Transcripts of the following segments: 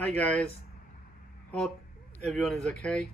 Hi guys, hope everyone is okay.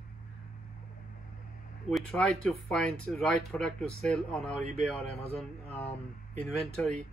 We try to find the right product to sell on our eBay or Amazon um, inventory,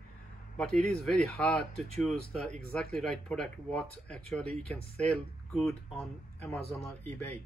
but it is very hard to choose the exactly right product what actually you can sell good on Amazon or eBay.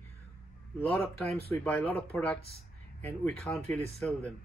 A lot of times we buy a lot of products and we can't really sell them.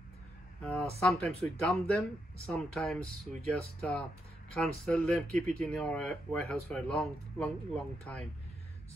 Uh, sometimes we dump them, sometimes we just uh, can't sell them keep it in your warehouse for a long long long time.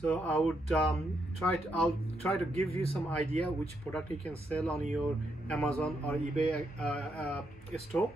So I would um, try to I'll try to give you some idea which product you can sell on your Amazon or eBay uh, uh, store.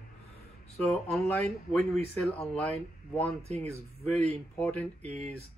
So online when we sell online one thing is very important is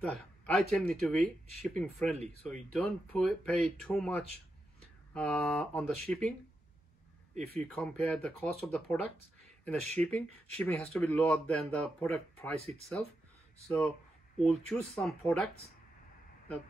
the item need to be shipping friendly. So you don't pay too much uh, on the shipping if you compare the cost of the products and the shipping. Shipping has to be lower than the product price itself. So we'll choose some products that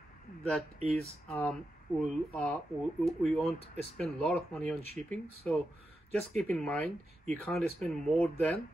that is um will uh we'll, we won't spend a lot of money on shipping. So just keep in mind you can't spend more than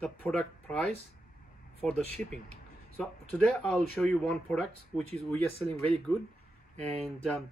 the product price for the shipping. So today i'll show you one product which is we are selling very good and um,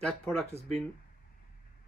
that product has been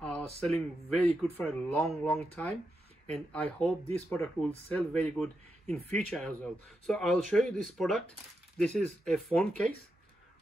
uh, selling very good for a long long time and I hope this product will sell very good in future as well. So I'll show you this product. This is a phone case.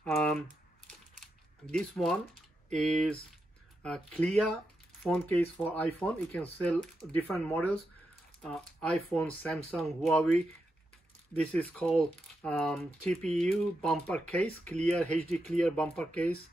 Um, this one is a clear phone case for iPhone. You can sell different models. Uh, iPhone Samsung Huawei. This is called um, TPU bumper case clear HD clear bumper case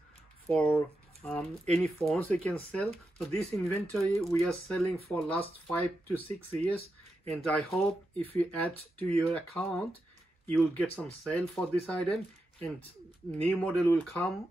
for um, any phones they can sell. So this inventory we are selling for last five to six years and I hope if you add to your account you will get some sale for this item. And new model will come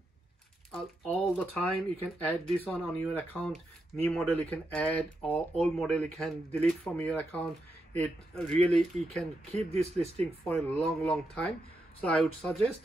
all the time. You can add this one on your account. New model you can add or old model you can delete from your account. It really you can keep this listing for a long long time. So i would suggest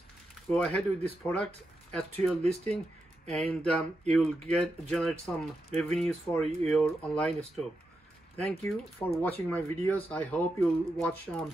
go ahead with this product add to your listing and um, you will get generate some revenues for your online store. Thank you for watching my videos. I hope you'll watch um,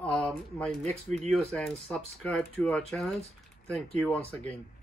um, my next videos and subscribe to our channels. Thank you once again